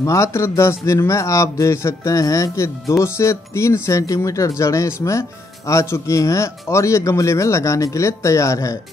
मात्र 10 दिन में आप देख सकते हैं कि दो से तीन सेंटीमीटर जड़ें इसमें आ चुकी हैं और ये गमले में लगाने के लिए तैयार है।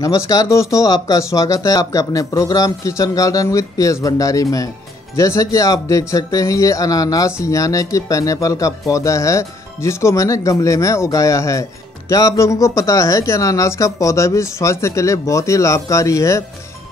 नमस्कार दोस्तों, आपका स्वागत है आपके अपने program kitchen garden with P S Bhandari में। जैसे कि आप देख सकते हैं, ये अनानास यानी कि पैनेपल का पौधा है, जिसको मैंने गमले में उगाया है। क्या आप लोगों को पता है कि अनानास का पौधा भी स्वास्थ्य के लिए बहुत ही लाभकारी है?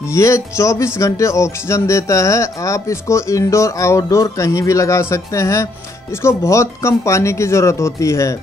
ये 24 घंटे ऑक्सीजन देता है। आप इसको इंडोर आउटडोर कहीं भी लगा सकते हैं। इसको बहुत कम पानी की ज़रूरत होती है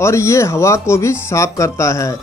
और ये हवा को भी साफ़ करता है।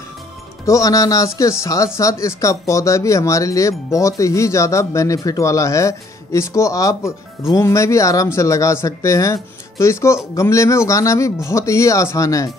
तो अनानास के साथ साथ इसका पौधा भी हमारे लिए बहुत ही ज़्यादा बेनिफिट वाला है। इसको आप रूम में भी आराम से लगा सकते हैं। तो इसको गमले में उगाना भी बहुत ही आसान है।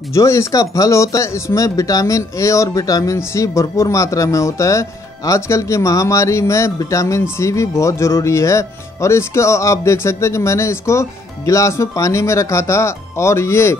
जो इसका फल होता है, इसमें विटामिन ए और विटामिन सी भरपूर मात्रा में होता है। आजकल की महामारी में विटामिन सी भी बहुत ज़रूरी है। और इसके आप देख सकते हैं कि मैंने इसको गिलास में पानी में रखा था और ये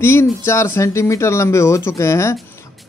तीन चार सेंटीमीटर लंबे हो चुके हैं।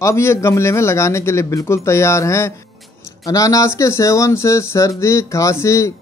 अब ये गमले में लगाने के लिए बिल्कुल तैयार हैं। अनानास के सेवन से सर्दी, खांसी,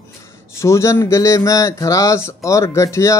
सूजन गले में खराश और गठिया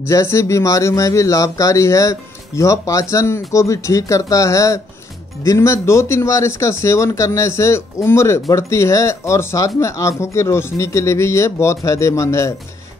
जैसी बीमारियों में भी लाभकारी है। यह पाचन को भी ठीक करता है। दिन में दो तीन बार इसका सेवन करने से उम्र बढ़ती है और साथ में आँखों की रोशनी के लिए भी ये बहुत फ़ायदेमंद है।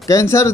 कैंसर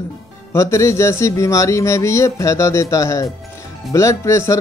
फतरी जैसी बीमारी में भी ये फ़ायदा देता है। ब्लड प्रेशर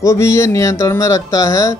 को भी ये नियंत्रण में रखता है,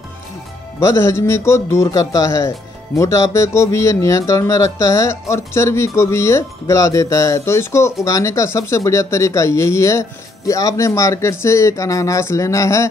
बदहजमी को दूर करता है, मोटापे को भी ये नियंत्रण में रखता है और चर्बी को भी ये गला देता है। तो इसको उगाने का सबसे बढ़िया तरीका यही है कि आपने मार्केट से एक अनानास लेना है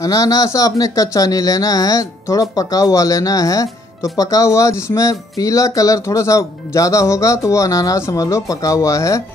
अनानास आपने कच्चा नहीं लेना है, थोड़ा पका हुआ लेना है। तो पका हुआ जिसमें पीला कलर थोड़ा सा ज़्यादा होगा तो वो अनानास समझ लो पका हुआ है।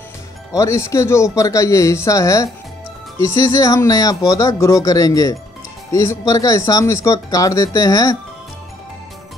और इसके जो ऊपर का ये हिस्सा है, इसी से हम नया पौधा ग्रो करेंगे। तो इस ऊपर का हिस्सा हम इसको काट देते हैं।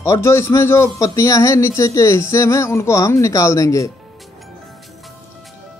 और जो इसमें जो पत्तियाँ हैं, नीचे के हिस्से में उनको हम निकाल देंगे।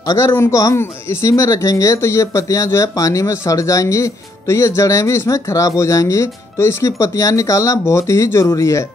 अगर उनको हम इसी में रखेंगे तो ये पत्तियाँ जो है पानी में सड़ जाएँगी तो ये जड़ें भी इसमें ख़राब हो जाएँगी। तो इसकी पत्तियाँ निकालना बहुत ही ज़रूरी है।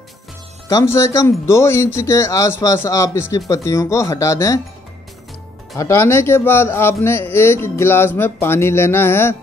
कम से कम दो इंच के आसपास आप इसकी पत्तियों को हटा दें। हटाने के बाद आपने एक गिलास में पानी लेना है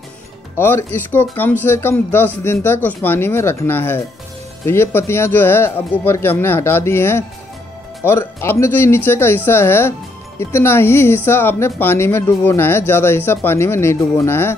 और इसको कम से कम 10 दिन तक उस पानी में रखना है। तो ये पत्तियाँ जो है, अब ऊपर के हमने हटा दी हैं। और आपने जो ये नीचे का हिस्सा है इतना ही हिस्सा आपने पानी में डुबोना है ज़्यादा हिस्सा पानी में नहीं डुबोना है।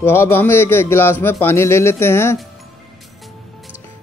तो अब हम एक, एक गिलास में पानी ले लेते हैं।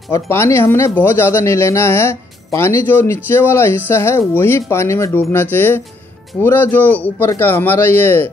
और पानी हमने बहुत ज़्यादा नहीं लेना है। पानी जो नीचे वाला हिस्सा है वही पानी में डूबना चाहिए। पूरा जो ऊपर का हमारा ये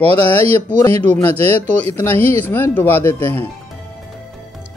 पौधा है ये पूरा ही डूबना चाहिए। तो इतना ही इसमें डुबा देते हैं।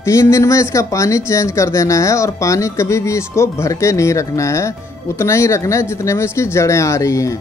तीन दिन में इसका पानी चेंज कर देना है और पानी कभी भी इसको भर के नहीं रखना है। उतना ही रखना है जितने में इसकी जड़ें आ रही हैं।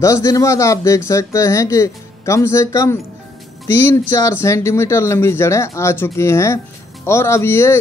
दस दिन बाद आप देख सकते हैं कि कम से कम तीन चार सेंटीमीटर लंबी जड़ें आ चुकी हैं और अब ये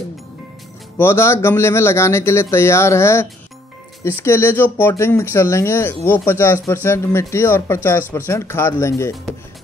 पौधा गमले में लगाने के लिए तैयार है। इसके लिए जो पॉटिंग मिक्सर लेंगे, वो 50 परसेंट मिट्टी और 50 परसेंट खाद लेंगे।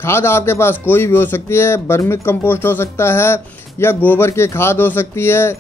खाद आपके पास कोई भी हो सकती है, बर्मिक कंपोस्ट हो सकता है या गोबर की खाद हो सकती है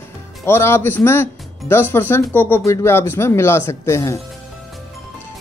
और आप इसमें 10 परसेंट कोकोपीट भी आप इसमें मिला सकते हैं।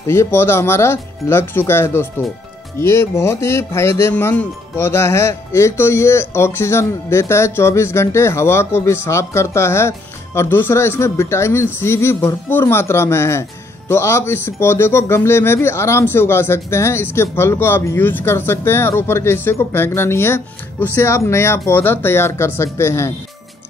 तो ये पौधा हमारा लग चुका है दोस्तों। ये बहुत ही फ़ायदेमंद पौधा है। एक तो ये ऑक्सीजन देता है 24 घंटे हवा को भी साफ़ करता है और दूसरा इसमें विटामिन सी भी भरपूर मात्रा में है। तो आप इस पौधे को गमले में भी आराम से उगा सकते हैं। इसके फल को आप यूज़ कर सकते हैं और ऊपर के हिस्से को फेंकना नहीं है। उससे आप नया पौधा तैयार कर सकते हैं।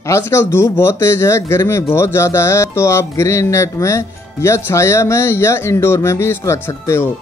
आजकल धूप बहुत तेज है, गर्मी बहुत ज़्यादा है तो आप ग्रीन नेट में या छाया में या इंडोर में भी इसको रख सकते हो।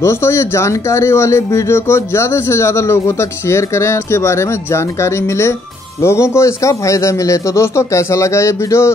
दोस्तों, ये जानकारी वाले वीडियो को ज़्यादा से ज़्यादा लोगों तक शेयर करें। इसके बारे में जानकारी मिले, लोगों को इसका फ़ायदा मिले। तो दोस्तों, कैसा लगा ये वीडियो?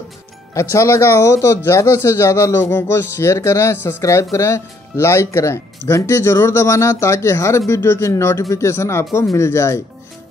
अच्छा लगा हो तो ज़्यादा से ज़्यादा लोगों को शेयर करें सब्सक्राइब करें लाइक करें। घंटी ज़रूर दबाना ताकि हर वीडियो की नोटिफिकेशन आपको मिल जाए।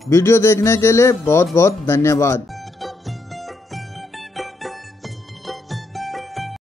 वीडियो देखने के लिए बहुत बहुत धन्यवाद।